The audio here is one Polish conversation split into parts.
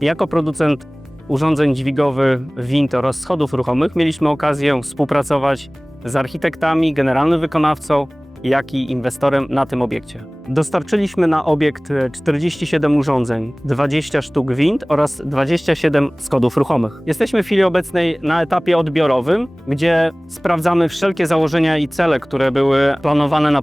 Jako producent urządzeń dźwigowych, wind oraz schodów ruchomych mieliśmy okazję współpracować z architektami, generalnym wykonawcą, jak i inwestorem na tym obiekcie. Dostarczyliśmy na obiekt e, 47 urządzeń, 20 sztuk wind oraz 27 schodów ruchomych. Jesteśmy w chwili obecnej na etapie odbiorowym, gdzie sprawdzamy wszelkie założenia i cele, które były planowane na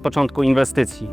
początku inwestycji.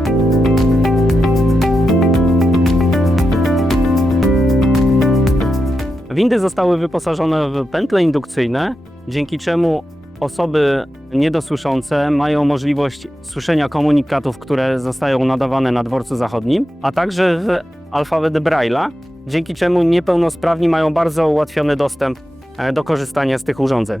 Windy zostały wyposażone w pętle indukcyjne, dzięki czemu osoby niedosłyszące mają możliwość słyszenia komunikatów, które zostają nadawane na dworcu zachodnim, a także w alfabet Braille'a, dzięki czemu niepełnosprawni mają bardzo ułatwiony dostęp e, do korzystania z tych urządzeń.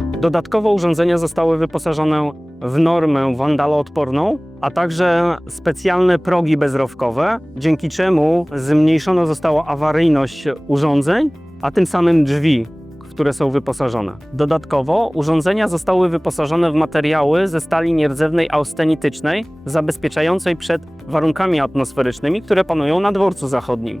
Dodatkowo urządzenia zostały wyposażone w normę wandaloodporną, a także specjalne progi bezrowkowe, dzięki czemu zmniejszona została awaryjność urządzeń, a tym samym drzwi, które są wyposażone. Dodatkowo urządzenia zostały wyposażone w materiały ze stali nierdzewnej austenitycznej, zabezpieczającej przed warunkami atmosferycznymi, które panują na dworcu zachodnim.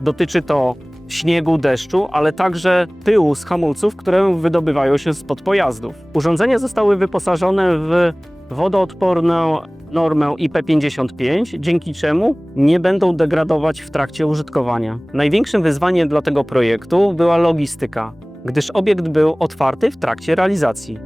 Dotyczy to śniegu, deszczu, ale także tyłu z hamulców, które wydobywają się spod pojazdów. Urządzenia zostały wyposażone w wodoodporną normę IP55, dzięki czemu nie będą degradować w trakcie użytkowania. Największym wyzwaniem dla tego projektu była logistyka, gdyż obiekt był otwarty w trakcie realizacji.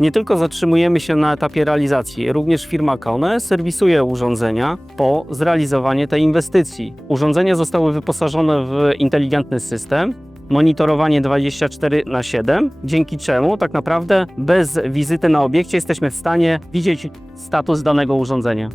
Nie tylko zatrzymujemy się na etapie realizacji, również firma Kone serwisuje urządzenia po zrealizowaniu tej inwestycji. Urządzenia zostały wyposażone w inteligentny system, monitorowanie 24 na 7, dzięki czemu tak naprawdę bez wizyty na obiekcie jesteśmy w stanie widzieć status danego urządzenia.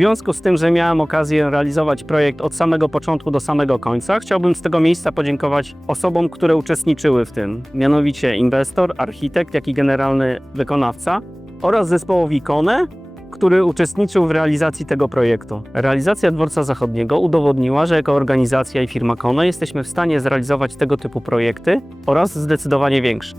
Związku z tym, że miałem okazję realizować projekt od samego początku do samego końca, chciałbym z tego miejsca podziękować osobom, które uczestniczyły w tym, mianowicie inwestor, architekt, jak i generalny wykonawca oraz zespołowi KONE, który uczestniczył w realizacji tego projektu. Realizacja Dworca Zachodniego udowodniła, że jako organizacja i firma KONE jesteśmy w stanie zrealizować tego typu projekty oraz zdecydowanie większe.